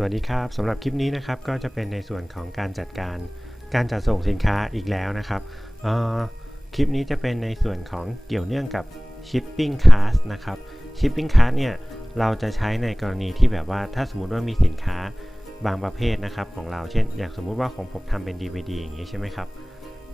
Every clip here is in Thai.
สวัสดีครับสำหรับคลิปนี้นะครับก็จะเป็นในส่วนของการจัดการการจัดส่งสินค้าอีกแล้วนะครับคลิปนี้จะเป็นในส่วนของเกี่ยวเนื่องกับ shipping cart นะครับ shipping cart เนี่ยเราจะใช้ในกรณีที่แบบว่าถ้าสมมุติว่ามีสินค้าบางประเภทนะครับของเราเช่น อย่างสมมุติว่าของผมทำเป็น DVD อย่างนี้ใช่ไหมครับ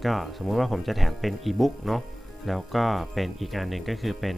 ก็สมมุติว่าผมจะแถมเป็น e-book เนาะแล้วก็เป็นอีกอันหนึ่งก็คือเป็น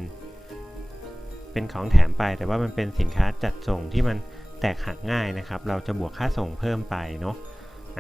เป็นของแถมไปแต่ว่ามันเป็นสินค้าจัดส่งที่มัน แตกหักง่ายนะครับ เราจะบวกค่าส่งเพิ่มไปเนาะ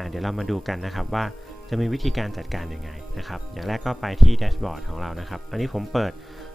ะเดี๋ยวเรามาดูกันนะครับว่าจะมีวิธีการจัดการยังไงนะครับ อย่างแรกก็ไปที่แดชบอร์ดของเรานะครับ อันนี้ผมเปิด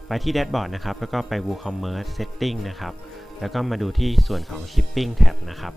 ไปที่แดชบอร์ดนะครับ แล้วก็ไป WooCommerce Setting นะครับ แล้วก็มาดูที่ส่วนของ Shipping tab นะครับ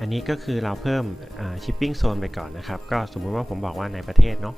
อันนี้ก็คือเราเพิ่ม Shipping Zone ไปก่อนนะครับ ก็สมมุติว่าผมบอกว่าในประเทศเนาะ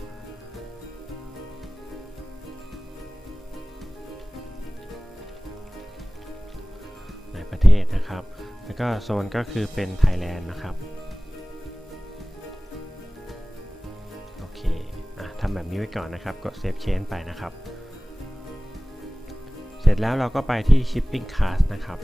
ประเทศนะครับ แล้วก็โซนก็คือเป็น Thailand นะครับ โอเคอะทำแบบนี้ไว้ก่อนนะครับ กด Save Change ไปนะครับ เสร็จแล้วเราก็ไปที่ Shipping Cart นะครับ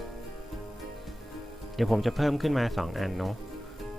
เดี๋ยวผมจะเพิ่มขึ้นมา 2 อันเนาะ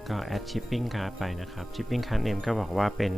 ก็ add shipping cart ไปนะครับ shipping cart name ก็บอกว่าเป็น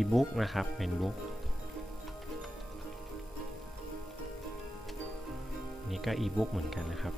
ebook นะครับ เป็น book นี่ก็ ebook เหมือนกันนะครับ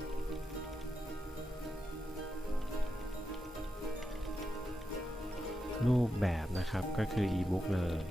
รูปแบบนะครับก็คือ ebook เลย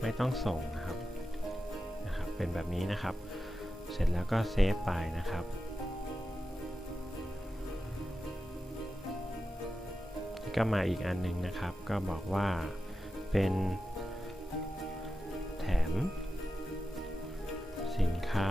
ไม่ต้องส่งนะครับนะครับ เป็นแบบนี้นะครับ เสร็จแล้วก็เซฟไปนะครับก็มาอีกอันหนึงนะครับ ก็บอกว่าเป็นแถม สินค้า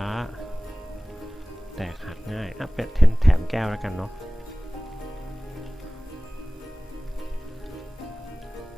แตกหักง่ายอะเป็นแถมแก้วแล้วกันเนาะ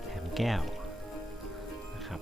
แถมแก้วนะครับ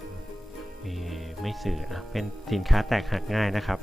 เอ่อไม่สื่ออะเป็นสินค้าแตกหักง่ายนะครับ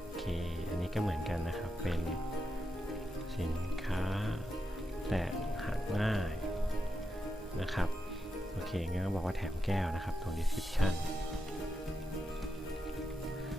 โอเคอันนี้ก็เหมือนกันนะครับเป็นสินค้าแตกหักง่ายนะครับ โอเคงั้นบอกว่าแถมแก้วนะครับ ตรง description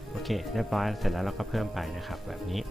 โอเคเรียบร้อยเสร็จแล้วเราก็เพิ่มไปนะครับแบบนี้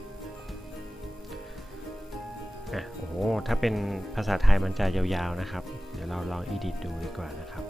อะโอ้โหถ้าเป็นภาษาไทยมันจะยาวๆนะครับ เดี๋ยวเราลอง edit ดูดีกว่านะครับ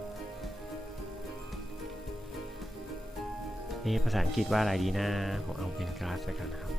นี่ภาษาอังกฤษว่าอะไรดีนะผมเอาเป็นกราสแล้วกันนะครับ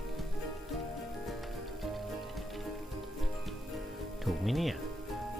ถูกไหมเนี่ย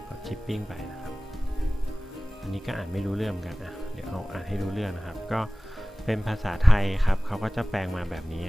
กด shipping ไปนะ นี้ก็อ่านไม่รู้เรื่องกันอะเดี๋ยวเอาอ่านให้รู้เรื่องนะครับ ก็เป็นภาษาไทยครับเขาก็จะแปลงมาแบบนี้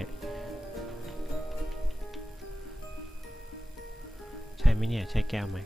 ใช่ไหมเนี่ยใช่แก้วไหม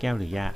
แก้วหรือยา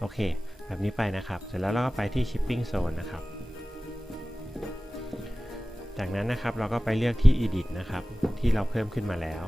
โอเค แบบนี้ไปนะครับ เสร็จแล้วเราก็ไปที่ shipping zone นะครับ จากนั้นนะครับเราก็ไปเลือกที่ edit นะครับ ที่เราเพิ่มขึ้นมาแล้ว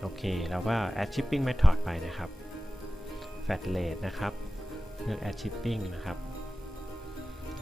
โอเค เราก็ add shipping method ไปนะครับ flat rate นะครับ เลือก add shipping นะครับ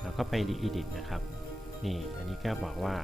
เราก็ไป edit นะครับ นี่ อันนี้ก็บอกว่า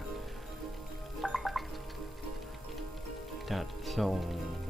จัดส่ง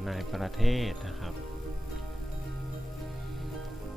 ในประเทศนะครับ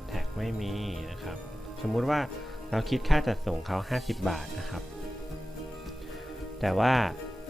แท็กไม่มีนะครับ สมมุติว่าเราคิดค่าจัดส่งเขา 50 บาทนะครับ แต่ว่า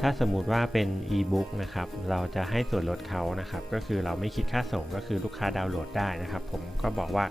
ถ้าสมมุติว่าเป็น e-book นะครับ เราจะให้ส่วนลดเขานะครับ ก็คือเราไม่คิดค่าส่งก็คือลูกค้าดาวน์โหลดได้นะครับ ผมก็บอกว่า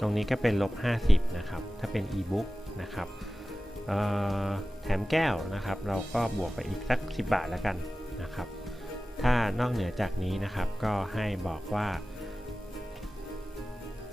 ตรงนี้ก็เป็นลบ 50 นะครับ ถ้าเป็น e-book นะครับแถมแก้วนะครับ เราก็บวกไปอีกสัก 10 บาทแล้วกันนะครับ ถ้านอกเหนือจากนี้นะครับก็ให้บอกว่า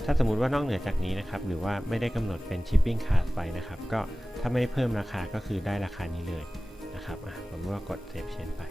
ถ้าสมมติว่านอกเหนือจากนี้นะครับ หรือว่าไม่ได้กำหนดเป็น shipping cart ไปนะครับ ก็ถ้าไม่ได้เพิ่มราคาก็คือได้ราคานี้เลย นะครับอะผมว่ากด save change ไป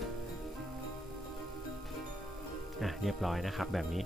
อะเรียบร้อยนะครับ แบบนี้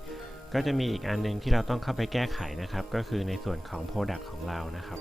ก็จะมีอีกอันนึงที่เราต้องเข้าไปแก้ไขนะครับ ก็คือในส่วนของ product ของเรานะครับ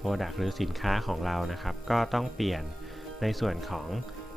product หรือสินค้าของเรานะครับ ก็ต้องเปลี่ยนในส่วนของ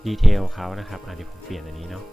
ดีเทลเขานะครับอะเดี๋ยวผมเปลี่ยนอันนี้เนาะ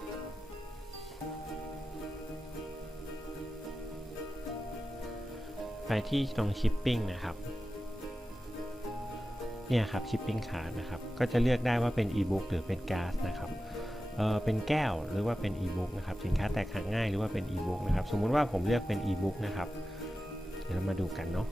ไปที่ตรง shipping นะครับ เนี่ยครับ shipping card นะครับก็จะเลือกได้ว่าเป็น e-book หรือเป็นก๊าซนะครับเออเป็นแก้วหรือว่าเป็น e-book นะครับสินค้าแตกหักง่ายหรือว่าเป็น e-book นะครับสมมุติว่าผมเลือกเป็น e-book นะครับเดี๋ยวเรามาดูกันเนาะ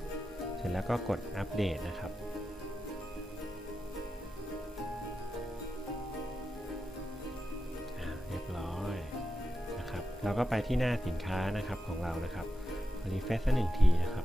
เสร็จแล้วก็กดอัปเดตนะครับเรียบร้อยนะครับเราก็ไปที่หน้าสินค้านะครับของเรานะครับรีเฟซสักหนึ่งทีนะครับ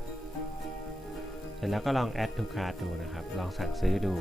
ร็จแล้วก็ลอง add to cart ดูนะครับ ลองสั่งซื้อดู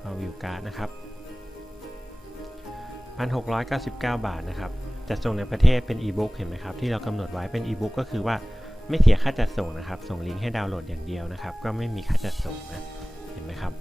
เอาวิวการ์ดนะครับ 1,699 บาทนะครับ จัดส่งในประเทศเป็นอีบุ๊กเห็นไหมครับ ที่เรากำหนดไว้เป็นอีบุ๊กก็คือว่าไม่เสียค่าจัดส่งนะครับ ส่งลิงก์ให้ดาวน์โหลดอย่างเดียวนะครับ ก็ไม่มีค่าจัดส่งนะ เห็นไหมครับ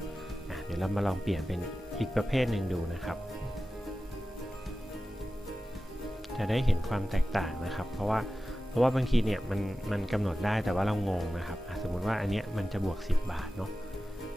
เดี๋ยวเรามาลองเปลี่ยนเป็นอีกประเภทหนึ่งดูนะครับ จะได้เห็นความแตกต่างนะครับ เพราะว่า เพราะว่าบางทีเนี่ยมันมันกำหนดได้แต่ว่าเรางงนะครับสมมุติว่าอันเนี้ยมันจะบวก 10 บาทเนาะ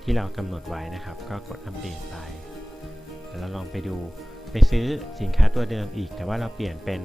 ที่เรากำหนดไว้นะครับ ก็กดอัปเดตไปแล้วเราลองไปดูไปซื้อสินค้าตัวเดิมอีก แต่ว่าเราเปลี่ยนเป็น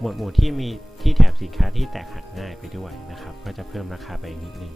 หมวดหมู่ที่มีที่แถมสินค้าที่แตกหักง่ายไปด้วยนะครับ ก็จะเพิ่มราคาไปอีกนิดนึง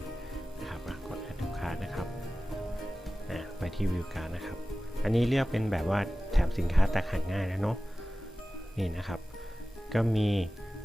นะครับกด add to cart นะครับไปที่วิวการนะครับ อันนี้เลือกเป็นแบบว่าแถมสินค้าแตกหักง่ายนะเนาะนี่นะครับ ก็มี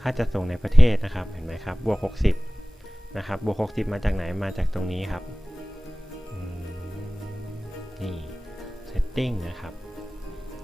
าจัดส่งในประเทศนะครับเห็นไหมครับบวก 60นะครับบวก 60 มาจากไหนมาจากตรงนี้ครับนี่ setting นะครับ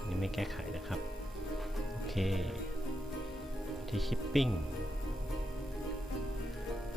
นนี้ไม่แก้ไขนะครับโอเคที่ shipping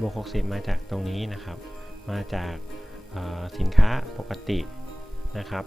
บวก 60 มาจากตรงนี้นะครับ มาจากสินค้าปกตินะครับ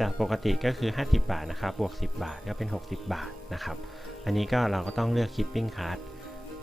จากปกติก็คือ 50 บาทนะครับ บวก 10 บาทก็เป็น 60 บาทนะครับ อันนี้ก็เราก็ต้องเลือก shipping card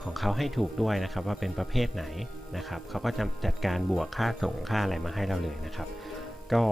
ของเขาให้ถูกด้วยนะครับว่าเป็นประเภทไหนนะครับเขาก็จะจัดการบวกค่าส่งค่าอะไรมาให้เราเลยนะครับ ก็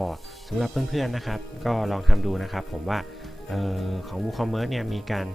สำหรับเพื่อนๆนะครับ ก็ลองทำดูนะครับ ผมว่าออของ WooCommerce เนี่ยมีการ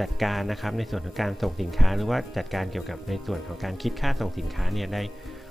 จัดการนะครับในส่วนของการส่งสินค้า หรือว่าจัดการเกี่ยวกับในส่วนของการคิดค่าส่งสินค้าเนี่ยได้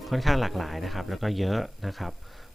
ค่อนข้างหลากหลายนะครับ แล้วก็เยอะนะครับ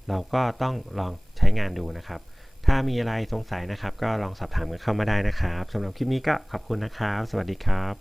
เราก็ต้องลองใช้งานดูนะครับ ถ้ามีอะไรสงสัยนะครับ ก็ลองสอบถามกันเข้ามาได้นะครับสำหรับคลิปนี้ก็ขอบคุณนะครับ สวัสดีครับ